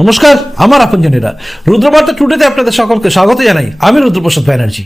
নমস্কার, আমার আপনজনেরা। রুদ্রবার্তা টুডেতে আপনাদের সকলকে স্বাগত জানাই। আমি রুদ্রপ্রসাদ ব্যানার্জি।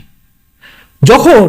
যখন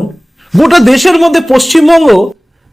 গোটা দেশের মধ্যে পশ্চিমবঙ্গ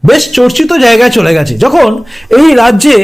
বেশ চর্চিত জায়গায় চলে গেছে, যখন এই রাজ্যে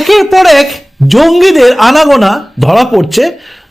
একের পর এক জঙ্গিদের আনাগোনা ধরা পড়ছে,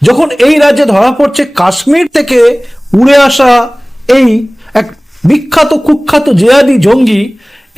যখন এই রাজ্যে ধরা পড়ছে কাশ্মীর থেকে উড়ে আসা এই এক বিখ্যাত, কুখ্যাত জেয়াদি জঙ্গি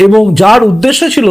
এবং যার উদ্দেশ্য ছিল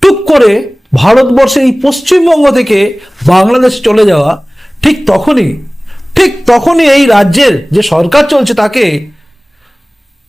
টুক করে ভারতবর্ষের এই পশ্চিমবঙ্গ থেকে বাংলাদেশ চলে যাওয়া ঠিক তখনই ঠিক তখনই এই রাজ্যের যে সরকার চলছে তাকে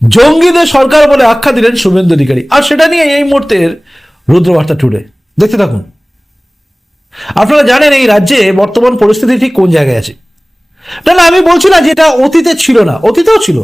জঙ্গিদের সরকার বলে আখ্যা দিলেন শুভেন্দু অধিকারী। আর সেটা নিয়ে এই মুহূর্তের রুদ্রবার্তা টুডে। দেখতে থাকুন। আপনারা জানেন এই রাজ্যে বর্তমান পরিস্থিতি ঠিক কোন জায়গায় আছে? না না, আমি বলছি না যেটা অতীতে ছিল না, অতীতেও ছিল।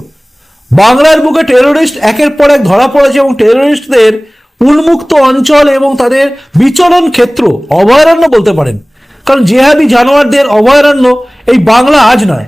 বাংলার বুকে টেরোরিস্ট একের পর এক ধরা পড়েছে এবং টেরোরিস্টদের উন্মুক্ত অঞ্চল এবং তাদের বিচরণ ক্ষেত্র অভয়ারণ্য বলতে পারেন। কারণ জেহাদি জানোয়ারদের অভয়ারণ্য এই বাংলা আজ নয়।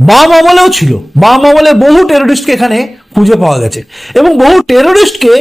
বাম আমলেও ছিল। বাম আমলে বহু টেরোরিস্টকে এখানে খুঁজে পাওয়া গেছে। এবং বহু টেরোরিস্টকে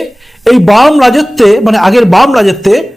এই বাম রাজত্বে মানে আগের বাম রাজত্বে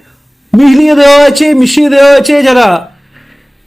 মিলিয়ে দেওয়া হয়েছে, মিশিয়ে দেওয়া হয়েছে। যারা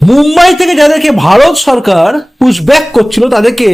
মুম্বাই থেকে যাদেরকে ভারত সরকার পুশব্যাক করছিল, তাদেরকে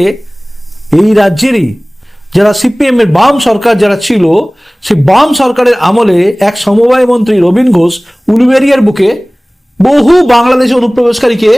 এই রাজ্যেরই যারা সিপিএম এর বাম সরকার যারা ছিল, সেই বাম সরকারের আমলে এক সমবায় মন্ত্রী রবীন ঘোষ উলুবেরিয়ার বুকে বহু বাংলাদেশি অনুপ্রবেশকারীকে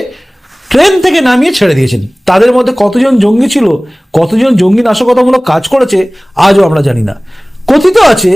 ট্রেন থেকে নামিয়ে ছেড়ে দিয়েছেন। তাদের মধ্যে কতজন জঙ্গি ছিল, কতজন জঙ্গি নাশকতামূলক কাজ করেছে, আজও আমরা জানি না। কথিত আছে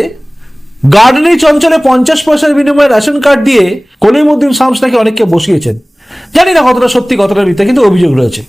গার্ডেনিচ অঞ্চলে পঞ্চাশ পয়সার বিনিময়ে রেশন কার্ড দিয়ে কলিমুদ্দিন শামস নাকি অনেককে বসিয়েছেন। জানি না কতটা সত্যি, কতটা মিথ্যা, কিন্তু অভিযোগ রয়েছে।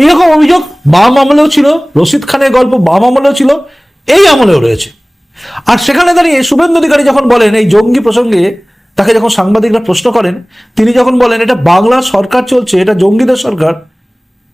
এইরকম অভিযোগ বাম আমলেও ছিল, রশিদ খানের গল্প বাম আমলেও ছিল, এই আমলেও রয়েছে। আর সেখানে দাঁড়িয়ে শুভেন্দু অধিকারী যখন বলেন, এই জঙ্গি প্রসঙ্গে তাকে যখন সাংবাদিকরা প্রশ্ন করেন, তিনি যখন বলেন, এটা বাংলার সরকার চলছে, এটা জঙ্গিদের সরকার,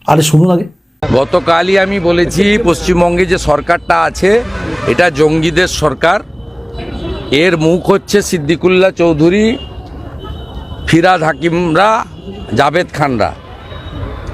আরে শুনুন আগে। গতকালই আমি বলেছি, পশ্চিমবঙ্গে যে সরকারটা আছে, এটা জঙ্গিদের সরকার। এর মুখ হচ্ছে সিদ্দিকুল্লাহ চৌধুরী, ফিরাদ হাকিমরা, জাভেদ খানরা।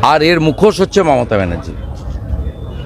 আর এর মুখোশ হচ্ছে মমতা ব্যানার্জি।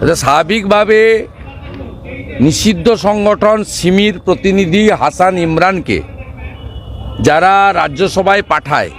এটা স্বাভাবিকভাবে নিষিদ্ধ সংগঠন সিমির প্রতিনিধি হাসান ইমরানকে যারা রাজ্যসভায় পাঠায়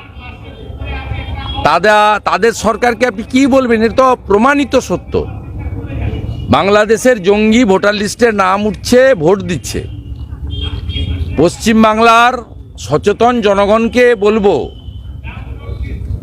তারা তাদের সরকারকে আপনি কী বলবেন? এটা তো প্রমাণিত সত্য। বাংলাদেশের জঙ্গি ভোটার লিস্টে নাম উঠছে, ভোট দিচ্ছে। পশ্চিমবাংলার সচেতন জনগণকে বলব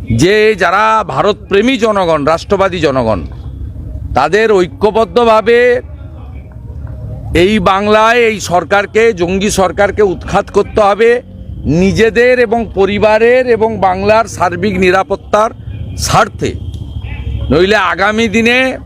যে যারা ভারতপ্রেমী জনগণ, রাষ্ট্রবাদী জনগণ, তাদের ঐক্যবদ্ধভাবে এই বাংলায়, এই সরকারকে, জঙ্গি সরকারকে উৎখাত করতে হবে। নিজেদের এবং পরিবারের এবং বাংলার সার্বিক নিরাপত্তার স্বার্থে। নইলে আগামী দিনে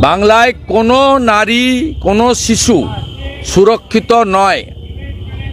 বাংলায় কোনো নারী, কোনো শিশু সুরক্ষিত নয়।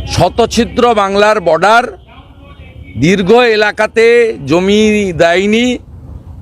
শতছিদ্র বাংলার বর্ডার দীর্ঘ এলাকাতে জমি দেয়নি,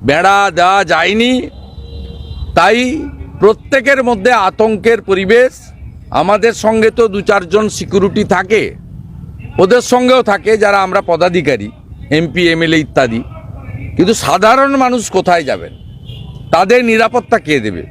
বেড়া দেওয়া যায়নি। তাই প্রত্যেকের মধ্যে আতঙ্কের পরিবেশ। আমাদের সঙ্গে তো দু চারজন সিকিউরিটি থাকে। ওদের সঙ্গেও থাকে যারা আমরা পদাধিকারী এমপি এমএলএ ইত্যাদি। কিন্তু সাধারণ মানুষ কোথায় যাবেন? তাদের নিরাপত্তা কে দেবে?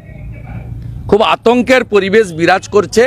খুব আতঙ্কের পরিবেশ বিরাজ করছে।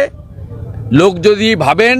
লোক যদি ভাবেন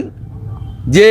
যে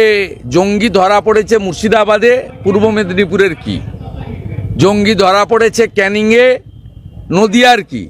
জঙ্গি ধরা পড়েছে মুর্শিদাবাদে পূর্ব মেদিনীপুরের কি? জঙ্গি ধরা পড়েছে ক্যানিংয়ে নদিয়ার কি?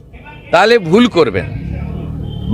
তাহলে ভুল করবেন।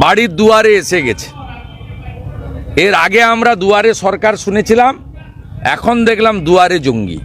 বাড়ির দুয়ারে এসে গেছে। এর আগে আমরা দুয়ারে সরকার শুনেছিলাম এখন দেখলাম দুয়ারে জঙ্গি।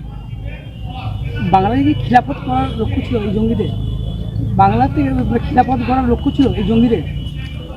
বাংলাদেশে কি খিলাফত করার লক্ষ্য ছিল এই জঙ্গিদের? বাংলাতে খিলাফত করার লক্ষ্য ছিল এই জঙ্গিদের?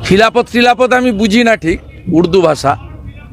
খিলাপত খিলাপত আমি বুঝি না ঠিক উর্দু ভাষা।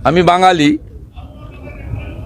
আমি বাঙালি।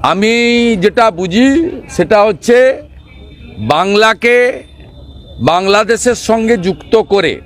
আমি যেটা বুঝি সেটা হচ্ছে বাংলাকে বাংলাদেশের সঙ্গে যুক্ত করে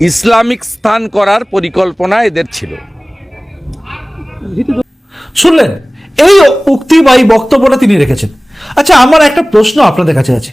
ইসলামিক স্থান করার পরিকল্পনা এদের ছিল। শুনলেন? এই উক্তি বা এই বক্তব্যটা তিনি রেখেছেন। আচ্ছা আমার একটা প্রশ্ন আপনাদের কাছে আছে।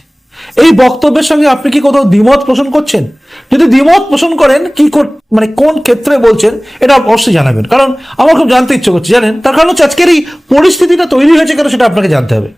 এই বক্তব্যের সঙ্গে আপনি কি কোথাও দ্বিমত পোষণ করছেন? যদি দ্বিমত পোষণ করেন, কি মানে কোন ক্ষেত্রে বলছেন, এটা অবশ্যই জানাবেন। কারণ আমার খুব জানতে ইচ্ছে করছে, জানেন? তার কারণ হচ্ছে আজকের এই পরিস্থিতিটা তৈরি হয়েছে কেন সেটা আপনাকে জানতে হবে।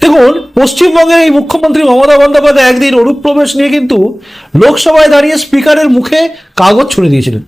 দেখুন, পশ্চিমবঙ্গের এই মুখ্যমন্ত্রী মমতা বন্দ্যোপাধ্যায় একদিন অনুপ্রবেশ নিয়ে কিন্তু লোকসভায় দাঁড়িয়ে স্পিকারের মুখে কাগজ ছুড়ে দিয়েছিলেন।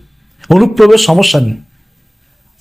অনুপ্রবেশ সমস্যা নিয়ে।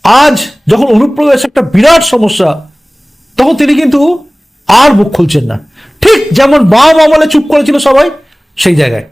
আজ যখন অনুপ্রবেশ একটা বিরাট সমস্যা, তখন তিনি কিন্তু আর মুখ খুলছেন না। ঠিক যেমন বাম আমলে চুপ করেছিল সবাই, সেই জায়গায়।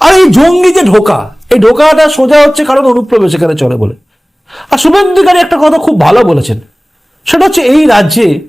আর এই জঙ্গি যে ঢোকা, এই ঢোকাটা সোজা হচ্ছে কারণ অনুপ্রবেশ এখানে চলে বলে। আর শুভেন্দু অধিকারী একটা কথা খুব ভালো বলেছেন। সেটা হচ্ছে এই রাজ্যে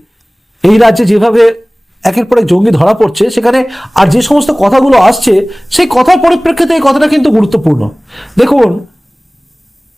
এই রাজ্যে যেভাবে একের পর এক জঙ্গি ধরা পড়ছে, সেখানে আর যে সমস্ত কথাগুলো আসছে, সেই কথার পরিপ্রেক্ষিতে এই কথাটা কিন্তু গুরুত্বপূর্ণ। দেখুন,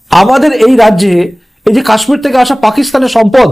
আমাদের এই রাজ্যে, এই যে কাশ্মীর থেকে আসা পাকিস্তানের সম্পদ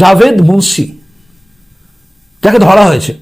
জাভেদ মুন্সি, যাকে ধরা হয়েছে।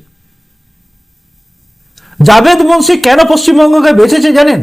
জাভেদ মুন্সি কেন পশ্চিমবঙ্গকে বেঁচেছে জানেন?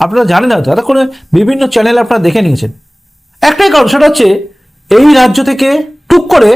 আপনারা জানেন হয়তো এতক্ষণে বিভিন্ন চ্যানেল আপনারা দেখে নিয়েছেন। একটাই কারণ, সেটা হচ্ছে এই রাজ্য থেকে টুক করে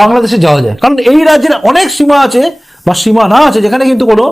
বাংলাদেশে যাওয়া যায়। কারণ এই রাজ্যের অনেক সীমা আছে বা সীমা না আছে, যেখানে কিন্তু কোনো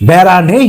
বেড়া নেই।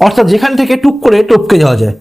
অর্থাৎ যেখান থেকে টুক করে টপকে যাওয়া যায়।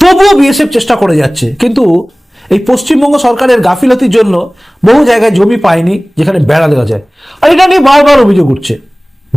তবুও বিএসএফ চেষ্টা করে যাচ্ছে, কিন্তু এই পশ্চিমবঙ্গ সরকারের গাফিলতির জন্য বহু জায়গায় জমি পায়নি, যেখানে বেড়া দেওয়া যায় আর এটা নিয়ে বারবার অভিযোগ উঠছে।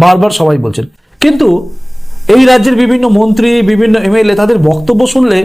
বারবার সবাই বলছেন। কিন্তু এই রাজ্যের বিভিন্ন মন্ত্রী, বিভিন্ন এমএলএ তাদের বক্তব্য শুনলে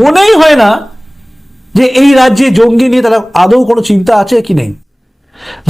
মনেই হয় না যে এই রাজ্যে জঙ্গি নিয়ে তারা আদৌ কোনো চিন্তা আছে কি নেই।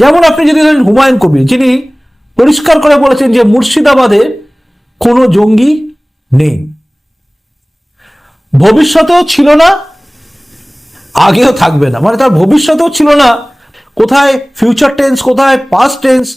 যেমন আপনি যদি ধরেন হুমায়ুন কবির, যিনি পরিষ্কার করে বলেছেন যে মুর্শিদাবাদে কোনো জঙ্গি নেই। ভবিষ্যতেও ছিল না আগেও থাকবে না। মানে তার ভবিষ্যতেও ছিল না। কোথায় ফিউচার টেন্স কোথায় পাস্ট টেন্স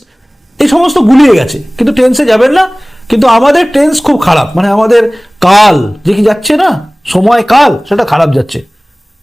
এই সমস্ত গুলিয়ে গেছে। কিন্তু টেন্সে যাবেন না। কিন্তু আমাদের টেন্স খুব খারাপ। মানে আমাদের কাল, যে কি যাচ্ছে না? সময় কাল, সেটা খারাপ যাচ্ছে।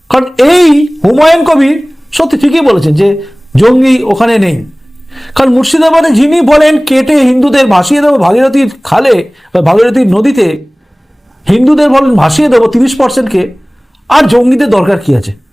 কারণ এই হুমায়ুন কবির সত্যি ঠিকই বলেছেন যে জঙ্গি ওখানে নেই। কারণ মুর্শিদাবাদে যিনি বলেন, কেটে হিন্দুদের ভাসিয়ে দেবো ভাগীরথীর খালে বা ভাগীরথীর নদীতে, হিন্দুদের বলেন ভাসিয়ে দেবো তিরিশ পার্সেন্টকে আর জঙ্গিদের দরকার কি আছে?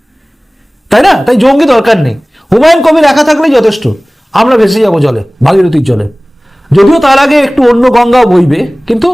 তাই না? তাই জঙ্গি দরকার নেই। হুমায়ুন কবির একা থাকলেই যথেষ্ট। আমরা ভেসে যাব জলে, ভাগীরথীর জলে। যদিও তার আগে একটু অন্য গঙ্গা বইবে, কিন্তু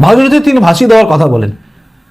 ভাগীরথী তিনি ভাসিয়ে দেওয়ার কথা বলেন।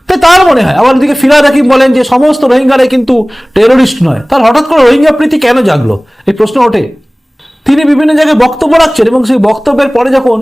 তাই তার মনে হয়, আবার এদিকে ফিরাদ হাকিম বলেন যে, সমস্ত রোহিঙ্গারাই কিন্তু টেরোরিস্ট নয়। তার হঠাৎ করে রোহিঙ্গা প্রীতি কেন জাগলো? এই প্রশ্ন ওঠে। তিনি বিভিন্ন জায়গায় বক্তব্য রাখছেন এবং সেই বক্তব্যের পরে যখন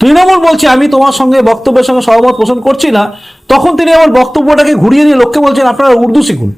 তৃণমূল বলছে, আমি তোমার সঙ্গে বক্তব্যের সঙ্গে সহমত পোষণ করছি না, তখন তিনি আমার বক্তব্যটাকে ঘুরিয়ে দিয়ে লোককে বলছেন, আপনারা উর্দু শিখুন।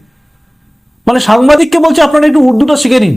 মানে সাংবাদিককে বলছে আপনারা একটু উর্দুটা শিখে নিন।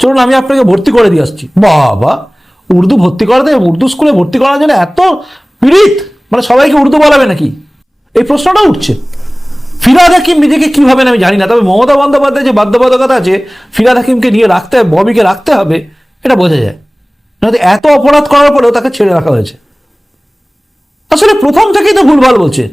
চলুন, আমি আপনাকে ভর্তি করে দিয়ে আসছি। বাবা, উর্দু ভর্তি করা দেয় উর্দু স্কুলে ভর্তি করার জন্য এত পীড়িত? মানে সবাইকে উর্দু বলাবে নাকি? এই প্রশ্নটা উঠছে। ফিরাদ হাকিম নিজেকে কি ভাবেন আমি জানি না, তবে মমতা বন্দ্যোপাধ্যায় যে বাধ্যবাধকতা আছে ফিরাদ হাকিমকে নিয়ে রাখতে হবে, ববিকে রাখতে হবে, এটা বোঝা যায়। নয়তো এত অপরাধ করার পরেও তাকে ছেড়ে রাখা হয়েছে। আসলে প্রথম থেকেই তো ভুলভাল বলছে।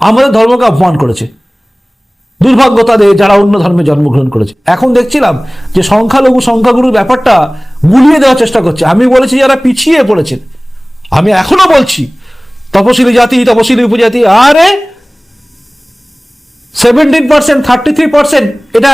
আমাদের ধর্মকে অপমান করেছে। দুর্ভাগ্য তাদের যারা অন্য ধর্মে জন্মগ্রহণ করেছে। এখন দেখছিলাম যে সংখ্যালঘু সংখ্যাগুরুর ব্যাপারটা গুলিয়ে দেওয়ার চেষ্টা করছে। আমি বলেছি যারা পিছিয়ে পড়েছেন। আমি এখনও বলছি, তপশিলি জাতি, তপশিলি উপজাতি, আরে seventeen percent thirty three percent এটা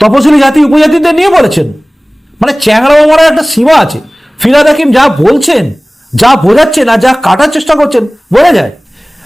তপশিলি জাতি, উপজাতিদের নিয়ে বলেছেন। মানে চ্যাংড়া মারার একটা সীমা আছে। ফিরাদ হাকিম যা বলছেন, যা বোঝাচ্ছেন আর যা কাটার চেষ্টা করছেন, বোঝা যায়।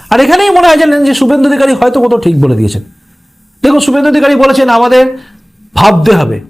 আর এখানেই মনে হয় জানেন যে শুভেন্দু অধিকারী হয়তো কোথাও ঠিক বলে দিয়েছেন। দেখুন শুভেন্দু অধিকারী বলেছেন আমাদের ভাবতে হবে।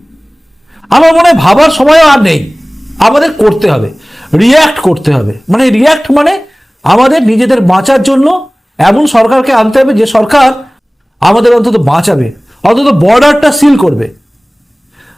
আমার মনে ভাবার সময়ও আর নেই। আমাদের করতে হবে। রিয়্যাক্ট করতে হবে। মানে রিয়্যাক্ট মানে আমাদের নিজেদের বাঁচার জন্য এমন সরকারকে আনতে হবে যে সরকার আমাদের অন্তত বাঁচাবে, অন্তত বর্ডারটা সিল করবে।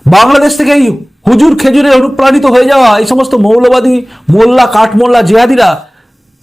বাংলাদেশ থেকে এই হুজুর খেজুরে অনুপ্রাণিত হয়ে যাওয়া এই সমস্ত মৌলবাদী মোল্লা, কাঠমোল্লা, জেহাদিরা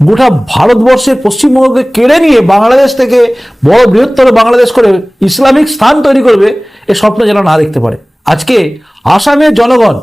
গোটা ভারতবর্ষের পশ্চিমবঙ্গকে কেড়ে নিয়ে বাংলাদেশ থেকে বড় বৃহত্তর বাংলাদেশ করে ইসলামিক স্থান তৈরি করবে, এ স্বপ্ন যেন না দেখতে পারে। আজকে আসামের জনগণ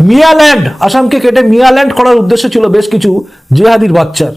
মিয়াল্যান্ড, আসামকে কেটে মিয়াল্যান্ড করার উদ্দেশ্য ছিল বেশ কিছু জিহাদির বাচ্চার।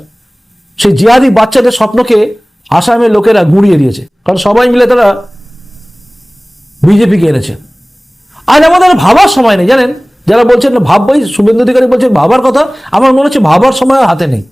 সেই জিহাদি বাচ্চাদের স্বপ্নকে আসামের লোকেরা গুঁড়িয়ে দিয়েছে। কারণ সবাই মিলে তারা বিজেপিকে এনেছে। আজ আমাদের ভাবার সময় নেই, জানেন? যারা বলছেন, ভাববাই, শুভেন্দু অধিকারী বলছেন, ভাবার কথা। আমার মনে হচ্ছে ভাবার সময় আর হাতে নেই।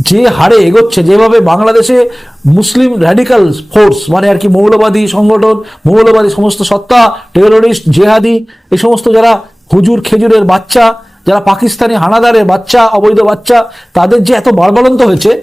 যে হারে এগোচ্ছে, যেভাবে বাংলাদেশে মুসলিম র্যাডিক্যাল ফোর্স মানে আর কি মৌলবাদী সংগঠন, মৌলবাদী সমস্ত সত্তা টেরোরিস্ট জেহাদি, এই সমস্ত যারা হুজুর খেজুরের বাচ্চা, যারা পাকিস্তানি হানাদারের বাচ্চা, অবৈধ বাচ্চা, তাদের যে এত বাড়বাড়ন্ত হয়েছে,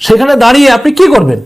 সেখানে দাঁড়িয়ে আপনি কি করবেন?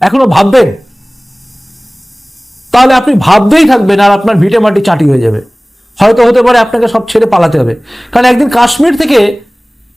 এখনও ভাববেন? তাহলে আপনি ভাবতেই থাকবেন আর আপনার ভিটে মাটি চাটি হয়ে যাবে। হয়তো হতে পারে আপনাকে সব ছেড়ে পালাতে হবে। কারণ একদিন কাশ্মীর থেকে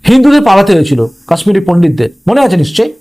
হিন্দুদের পালাতে হয়েছিল, কাশ্মীরি পণ্ডিতদের। মনে আছে নিশ্চয়ই?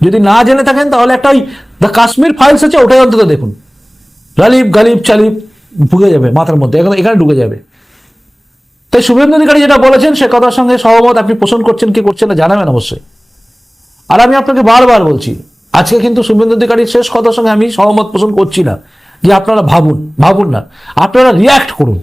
যদি না জেনে থাকেন, তাহলে একটা ওই দ্য কাশ্মীর ফাইলস আছে, ওটাই অন্তত দেখুন। লালিপ গালিব চালিপ ঢুকে যাবে মাথার মধ্যে এখানে এখানে ঢুকে যাবে। তাই শুভেন্দু অধিকারী যেটা বলেছেন, সে কথার সঙ্গে সহমত, আপনি পোষণ করছেন, কি করছেন না জানাবেন অবশ্যই। আর আমি আপনাকে বারবার বলছি, আজকে কিন্তু শুভেন্দু অধিকারীর শেষ কথার সঙ্গে আমি সহমত পোষণ করছি না, যে আপনারা ভাবুন ভাবুন না, আপনারা রিয়াক্ট করুন।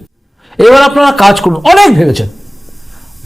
এবার আপনারা কাজ করুন, অনেক ভেবেছেন।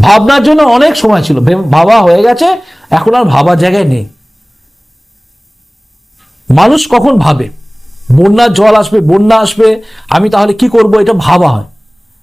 ভাবনার জন্য অনেক সময় ছিল। ভেব- হয়ে গেছে, এখন আর ভাবার জায়গায় নেই। মানুষ কখন ভাবে? বন্যার জল আসবে, বন্যা আসবে, আমি তাহলে কি করব? এটা ভাবা হয়।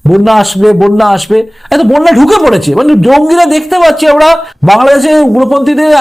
বন্যা আসবে বন্যা আসবে। এত বন্যা ঢুকে পড়েছে। মানে জঙ্গিরা দেখতে পাচ্ছি আমরা বাংলাদেশে উগ্রপন্থীদের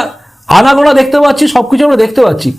আনাগোনা দেখতে পাচ্ছি, সবকিছু আমরা দেখতে পাচ্ছি।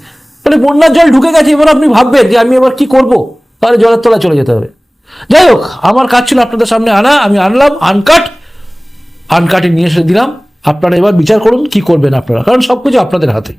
মানে বন্যার জল ঢুকে গেছে, এবার আপনি ভাববেন যে আমি এবার কি করব? তাহলে জলের তলায় চলে যেতে হবে। যাই হোক, আমার কাজ ছিল আপনাদের সামনে আনা, আমি আনলাম আনকাট আনকাটে নিয়ে এসে দিলাম। আপনারা এবার বিচার করুন কি করবেন আপনারা। কারণ সব কিছু আপনাদের হাতে।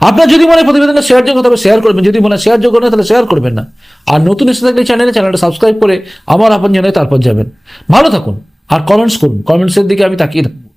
আপনার যদি মনে প্রতিবেদনটা শেয়ার যোগ্য, তবে শেয়ার করবেন। যদি মনে শেয়ার যোগ্য নয়, তাহলে শেয়ার করবেন না। আর নতুন এসে থাকলে চ্যানেলে চ্যানেলটা সাবস্ক্রাইব করে আমার আপন জানায় তারপর যাবেন। ভালো থাকুন আর কমেন্টস করুন। কমেন্টসের দিকে আমি তাকিয়ে থাকব।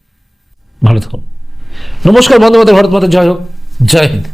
ভালো থাকুন। নমস্কার বন্ধু ভারত মাতা, জয় হোক। জয় হিন্দ।